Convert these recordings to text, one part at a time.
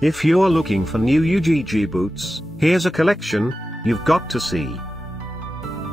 If you're looking for new UGG boots, here's a collection you've got to see.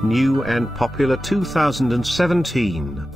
New and popular 2017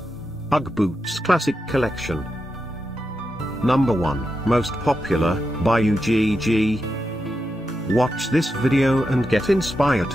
Ugg Boots Classic Collection. Number 1 Most Popular by UGG. Watch this video and get inspired.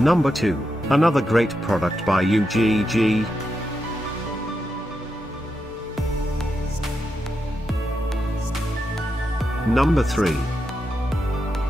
Number 2 Another great product by UGG. Number 3.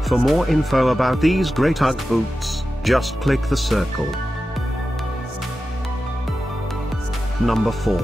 For more info about these great Ugg boots, just click the circle. Number 4.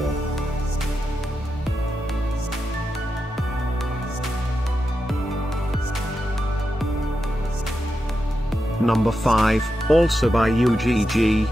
Number 5, also by UGG.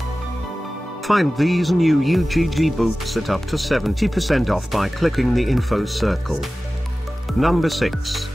Find these new UGG boots at up to 70% off by clicking the info circle. Number 6.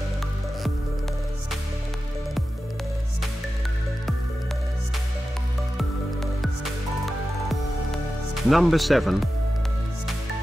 Number 7.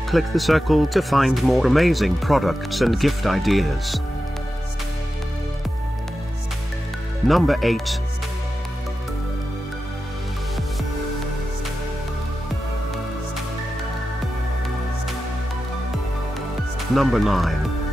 Click the circle to find more amazing products and gift ideas. Number 8. Number 9.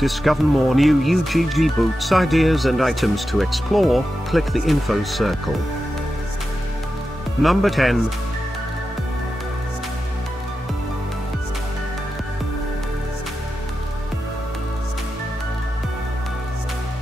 Discover more new UGG boots ideas and items to explore, click the info circle. Number 10.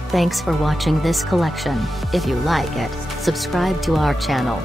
Thanks for watching this collection. If you like it, subscribe to our channel.